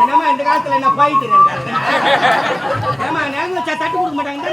என்னம்மா இந்த காலத்துல என்ன பாய் தெரியும் ஏமா நேரம் வச்சா தட்டு கொடுக்க மாட்டாங்க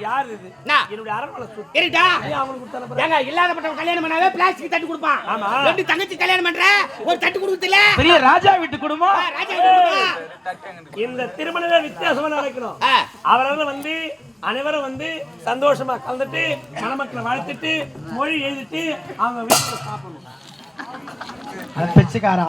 யார் இது? என்ன? என்னுடைய அரண்மனை சுத்தி. இருக்கா அவனுக்கு கொடுத்தான ஏங்க இல்லாதப்பட்டவன் கல்யாணம் பண்ணாவே பிளாஸ்டிக் தட்டு கொடுப்பான். ஆமா. எப்படி தங்கச்சி கல்யாணம் பண்ற? ஒரு தட்டு கொடுக்கல பெரிய ராஜா வீட்டு குடும்பம்? ராஜா வீட்டு கொடுப்பா. இந்த திருமணமே வித்தியாசமா நடக்கணும். ஆ, அவரெல்லாம் வந்து அனைவரும் வந்து சந்தோஷமா கலந்துட்டு மணமக்களை வாழ்த்துட்டு மொழி எழுதிட்டு அவங்க வீட்டுல சாப்பிடணும். பிச்சைக்காரா?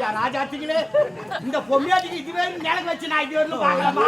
யா ராஜாத்திகளே இந்த பொம்மையாட்டிக்கு இதுவே நிலக்கு வச்சு நான் இது வரலும் பார்க்கலாமா?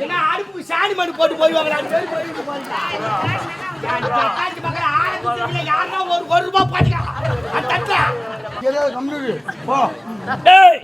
ஏன்னா அடுப்பு சாணி மணி போட்டு போய்வாங்களா அது மாதிரி போயிட்டு மக்கள் ஆரம்பிச்சதுல யாருன்னா ஒரு ஒரு ரூபாய் பாத்துக்கலாம் அந்த தட்டுல டேய்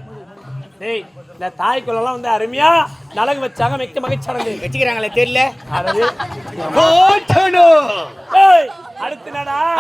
டேய் இந்த தாய்க்குள்ளெல்லாம் வந்து அருமையா நலங்கு வச்சாங்க மிக்க மகிழ்ச்சி வச்சுக்கிறாங்களே தெரியல. அடுத்து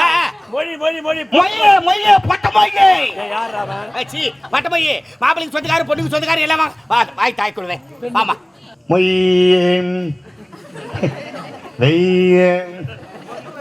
ஆ. மொழி மொழி மொழி மொய்யே மொய்யே பட்ட மொய்யே ஏய், யார் அவன் சி பட்ட மொய்யே மாப்பிளைக்கு சொந்தக்காரர் பொண்ணுக்கு சொந்தக்காரர் எல்லாம். வா வாய் தாய் கொள்வேன். ஆமா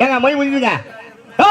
ஏங்க மொய் முடிஞ்சுங்க ஓ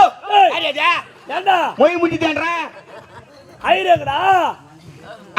ஏண்டா? மொய் முடிஞ்சுதான்றா ஐரங்கடா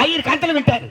ஐயர் கணத்துல விட்டாரு.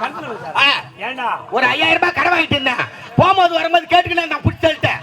கண்ணு ஆ, ஏண்டா? ஒரு ஐயாயிரம் ரூபாய் கடை வாங்கிட்டு இருந்தேன். போகும்போது வரும்போது கேட்டுக்கிட்டு நான் பிடிச்சி தள்ளிட்டேன்.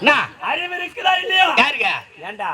என்ன? அறிவு இருக்குதா இல்லையா? யாருங்க? ஏண்டா?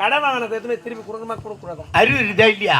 கடை வாங்கினது எதுவுமே திருப்பி கொடுக்கணுமா? கொடுக்க கூடாதா அறிவு இருக்குதா இல்லையா?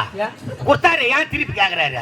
கொடுத்தாரு ஏன் திருப்பி கேக்குறாரு?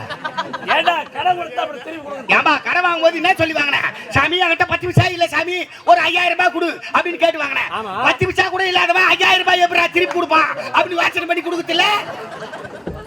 ஏண்டா கடை கொடுத்தா அப்புறம் திருப்பி கொடுக்கணும்? ஏம்பா கடை வாங்கும்போது என்ன சொல்லி வாங்கினேன் சாமி என்கிட்ட பத்து பைசா இல்ல சாமி ஒரு ஐயாயிரம் ரூபாய் கொடு அப்படின்னு கேட்டு வாங்கினேன். பத்து பைசா கூட இல்லாதவன் ஐயாயிரம் ரூபாய் எப்படா திருப்பி கொடுப்பான் அப்படின்னு வாசனை பண்ணி கொடுக்கல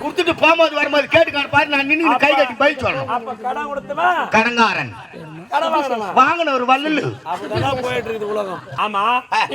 கொடுத்துட்டு போகும்போது வரும்போது கேட்டுக்காரு பாரு நான் நின்று கை கட்டி கடை கொடுத்தவன்? கடங்காரன் வாங்கின ஒரு வள்ளலு. அப்படிதான் போயிட்டு இருக்குது உலகம். ஆமா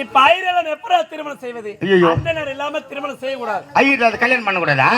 இப்ப ஐரவன் எப்படா திருமணம் செய்வது. அந்தனர் இல்லாம திருமணம் செய்யக்கூடாது. ஐயர் அதை கல்யாணம் பண்ண கூடாதா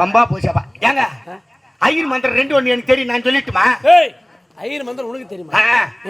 வம்பா போச்சாப்பா ஏங்க ஐயர் மந்திரம் ரெண்டு ஒண்ணு எனக்கு தெரியும் நான் சொல்லிட்டுமா? ஏய் ஐயர் மந்திரம் உனக்கு தெரியுமா?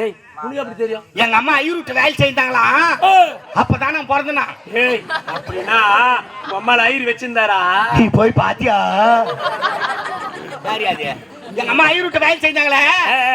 ஏய் உனக்கு அப்படி தெரியும்? எங்க அம்மா ஐயர் விட்டு வேலை செய்தாங்களா? அப்பதான் நான் பிறந்தனா? ஏய் அப்படின்னா உம்மால ஐயர் வச்சிருந்தாரா? நீ போய் பாத்தியா? யாரு? எங்க அம்மா ஐயர் விட்டு வேலை செஞ்சாங்களே.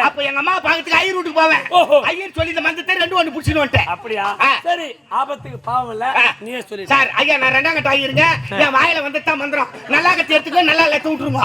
அப்ப எங்க அம்மா பாக்கத்துக்கு ஐயர் வீட்டுக்கு போவேன். ஐயர் சொல்லி இந்த மந்தத்தை ரெண்டு ஒண்ணு புடிச்சுன்னு வந்துட்டேன். அப்படியா. சரி ஆபத்துக்கு பாவம் இல்ல. நீயே சொல்லி சார் ஐயா நான் ரெண்டாம் கட்ட ஐயருங்க என் வாயில வந்துட்டா மந்திரம். நல்லா கத்தி எடுத்துக்கோ நல்லா லெத்த விட்டுருங்க.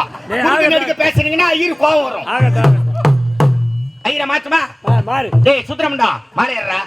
நெடுக்க பேசுறீங்கன்னா ஐயர் கோவம் வரும். ஐயரை மாத்துமா? மாறு. டேய் சுத்திரம்டா மாலையறா.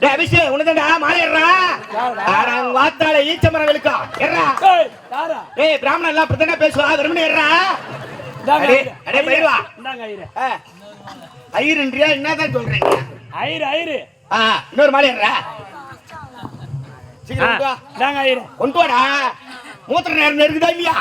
டேய் அபிஷேக் உனதண்டா மாலையறா. ஆனா வாத்தால ஈச்ச மரம் வெளுக்கா ஏய் பிராமணன் எல்லாம் அப்படித்தானே பேசுவா? வெறுமனே அடே, பயிர்வா. இந்தாங்க ஐயரு. ஐயருன்றியா என்னதான் சொல்றீங்க? ஐயரு ஐயரு இன்னொரு மாலையறா ஆ, சீக்கிரம் ஐயரு. கொண்டு வாடா. மூத்திர நேரம் நெருக்குதா இல்லையா?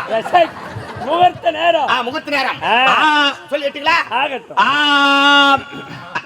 முகூர்த்த நேரம். முகூர்த்த நேரம். சொல்லி எட்டுங்களா ஆகட்டும்.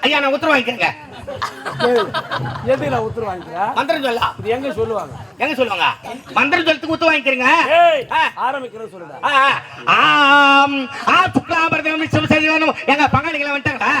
ஐயா நான் உத்தரவு வாங்கிக்கிறேங்க. எதுக்கு நான் உத்தரவு வாங்கிக்கிறா மந்திரம் இது எங்க சொல்லுவாங்க? எங்க சொல்லுவாங்க? மந்திரம் சொல்லத்துக்கு உத்தரவு வாங்கிக்கிறேங்க. ஆரம்பிக்கிறது ஆ, ஆம், ஆ, சுக்லாபரதம் விஷ்ணு சதிவானம். எங்க பங்காளிகளை வந்துட்டாங்களா?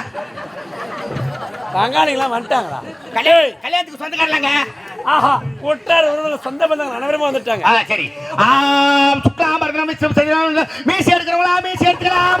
பங்காளிங்களாம் வந்துட்டாங்களா? கல்யாணம் கல்யாணத்துக்கு சொந்தக்காரலாங்க ஆஹா கொட்டார உறவுகள் சொந்த பந்தங்கள் அனைவருமே வந்துட்டாங்க. ஆ சரி. ஆம். சுக்லாபரதம் விஷ்ணு சதிவானம். மீசி எடுக்கிறவங்களா? மீசி எடுக்கலாம்?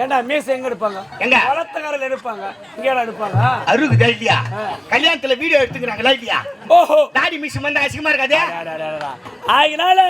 ஏண்டா மீச எங்க எடுப்பாங்க? எங்க? வளர்த்தக்காரில் எடுப்பாங்க. இங்கேடா எடுப்பாங்க? அருகுதா இல்லையா? கல்யாணத்துல வீடியோ எடுத்துக்கிறாங்களா இல்லையா? ஓஹோ. தாடி மிஸ் வந்தா அசிங்கமா இருக்காதே. ஆகினால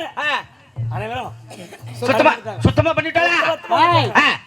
அனைவரும் சுத்தமா சுத்தமா பண்ணிட்டாளா?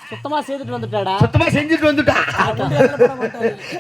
சுத்தமா செய்துட்டு வந்துட்டாடா. சுத்தமா செஞ்சுட்டு வந்துட்டா?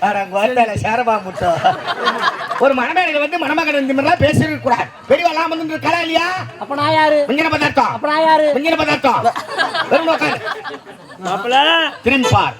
அங்க வந்தால சேரபா முட்டம் ஒரு மணமேடையில வந்து மணமகன் இந்த மாதிரிலாம் பேசிருக்க கூடாது. பெரியவாலாம் வந்து இருக்கா இல்லையா? அப்ப நான் யாரு? மிஞ்சின பதார்த்தம். அப்ப நான் யாரு? மிஞ்சின பதார்த்தம். வெறும் உட்காரு மாப்பிள. திரும்பி பார்.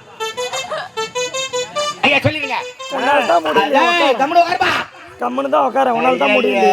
ஐயா சொல்லிடுங்க. உன்னால தான் முடியல ஏய், கம்முனு உட்காருப்பா. கம்முன்னு தான் உட்கார உன்னால தான் முடியல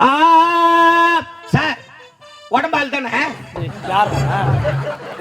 ஆ, சார் உடம்பால் தானே? யாருடா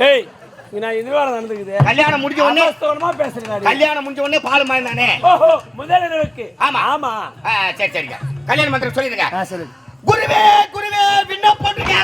ஏய் இங்க நான் இதுவே நடந்துக்குது. கல்யாணம் முடிஞ்ச உடனே அவசரமா பேசுறீங்க கல்யாணம் முடிஞ்ச உடனே பால் மாதிரி தானே ஓஹோ முதல் இரவுக்கு. ஆமா. ஆமா. ஆ, சரி சரிங்க. கல்யாண மந்திரம் சொல்லிடுங்க. சரி குருவே குருவே காதலிச்சு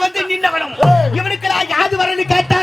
வந்து நின்றவனும் இவனுக்கு நான் யாது வரன்னு கேட்டா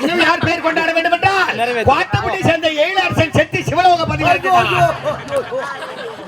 இன்னும் யார் பேர் கொண்டாட வேண்டும் என்றால் கோட்டப்பட்டி சேர்ந்த எழிலரசன் செட்டி சிவலோக பதிவாக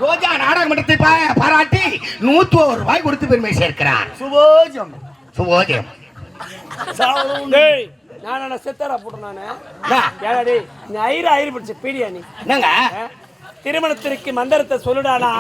ரோஜா நாடக மன்றத்தை பாராட்டி நூத்தி ஒரு ரூபாய் கொடுத்து பெருமை சேர்க்கிறார். சுபோஜம். டேய் நான் செத்தரா போட்டு நானு? ஏடாடி நீ ஐரு ஐரு பிடிச்ச பீடியா நீ? என்னங்க? திருமணத்திற்கு மந்திரத்தை சொல்லுடானா?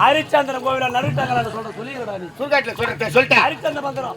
ஹரிச்சந்திரன் கோவில நடுட்டாங்களான்னு சொல்ற சொல்லிடுடா நீ. சுருக்காட்டுல சொல்றேன் சொல்லிட்டேன். ஹரிச்சந்திர மந்திரம்.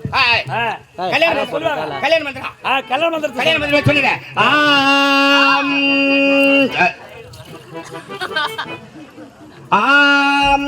கல்யாணம் சொல்லுவாங்க. மந்திரம். கல்யாண மந்திரம். ஆ, கல்யாண மந்திரத்தை கல்யாண மந்திரம் சொல்லுங்க. ஆம்.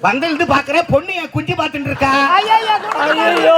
வந்திருந்து பாக்குறேன் பொண்ணு என் குஞ்சு பார்த்துட்டு இருக்கா. ஐயோ?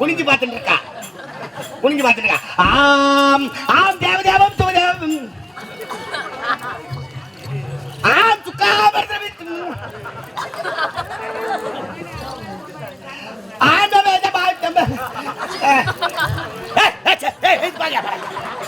குனிஞ்சு பார்த்துட்டு இருக்கா. குனிஞ்சு பார்த்துட்டு ஆம் ஆம் தேவ தேவம் துவதேவம் ஆம் சுக்காபர்தவித் ஆண்டவேத பாட்டம்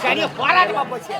சரியா போராட்டமா போச்சு.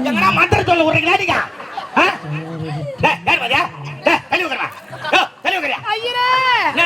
எங்கடா மந்திரம் சொல்ல விடுறீங்களா நீங்க ஆ? டேய், யார் பாத்தியா? டேய், தள்ளி உட்காருடா. யோ, தள்ளி உட்காருயா. என்ன?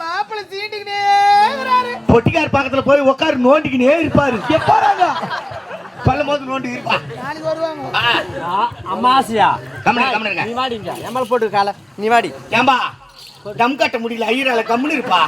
மாப்பிள்ள சீண்டிக்கினே இருக்கிறாரு பொட்டிக்கார் பக்கத்துல போய் உட்காரு நோண்டிக்கினே இருப்பாரு. எப்பாராங்க சொல்லும் போது நோண்டி இருப்பா. அம்மாசியா கம்முனு, கம்முனுங்க. நீ வாடிங்க போட்டு கால நீ வாடி. ஏம்பா டம் கட்ட முடியல ஐயரால கம்முனு இருப்பா.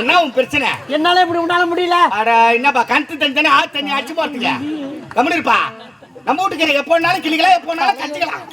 என்ன உன் பிரச்சனை? என்னால இப்படி உன்னால முடியல? அட என்னப்பா கணத்து தண்ணி தானே ஆ தண்ணி அடிச்சு போறதுக்கு? கம்முனு இருப்பா. நம்ம வீட்டுக்கு எப்போ வேணாலும் கிளிக்கலாம் எப்போ வேணாலும் கட்டிக்கலாம்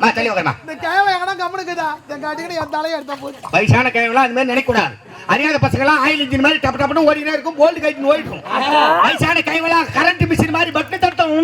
மா தள்ளி உட்காருமா இந்த கேவ எங்கன்னா கம்முனுக்குதா? என் காட்டிக்கிட்டு என் தலையை எடுத்தா போச்சு வயசான கைவெல்லாம் அந்த மாதிரி நினைக்கூடாது அறியாத பசங்களாம் ஆயில் இன்ஜின் மாதிரி டப்பு டப்புன்னு ஓடினே இருக்கும் போல்டு கைட்டு வயசான கைவெல்லாம் கரண்ட் மிஷின் மாதிரி பட்டு தட்டும்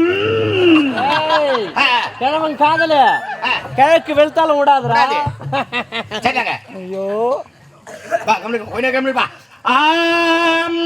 ஆ, கிழவன் காதலு. ஆ, கிழக்கு வெளுத்தாலும் விடாதுடா. விடாது. சரியாங்க ஐயோ. வா கம்முனு கொஞ்சம் கம்முனு வா ஆம்.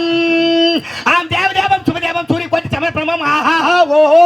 ஆம் தேவதேவம் சுபதேவம் சூரிய கோட்டி சமர்ப்பணம் ஆஹா ஓஹோ.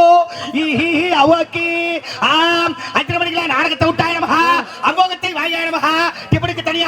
அவோக்கி. ஆம்.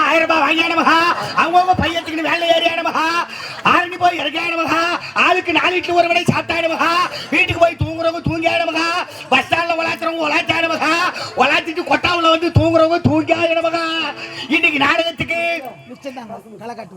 ஆயிரம் ரூபாய் வாங்கிய நமஹா அவங்கவுங்க பையத்துக்கு வேலை ஏறிய நமஹா ஆரணி போய் இறங்கிய நமஹா ஆளுக்கு நாலு இட்லி ஒரு விடை சாப்பிட்டாய நமஹா வீட்டுக்கு போய் தூங்குறவங்க தூங்கிய நமஹா பஸ் ஸ்டாண்ட்ல உலாத்துறவங்க உலாச்சாய நமஹா உலாத்திட்டு கொட்டாவுல வந்து தூங்குறவங்க தூங்கியாய நமஹா இன்னைக்கு நாடகத்துக்கு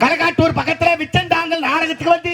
கலகாட்டூர் பக்கத்துல விச்சந்தாங்கல் நாடகத்துக்கு வந்து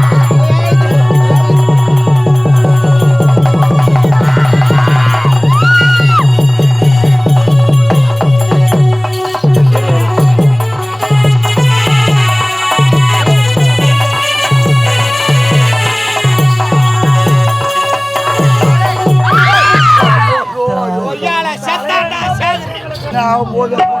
சத்தாண்டா சேகரி நான் போதும்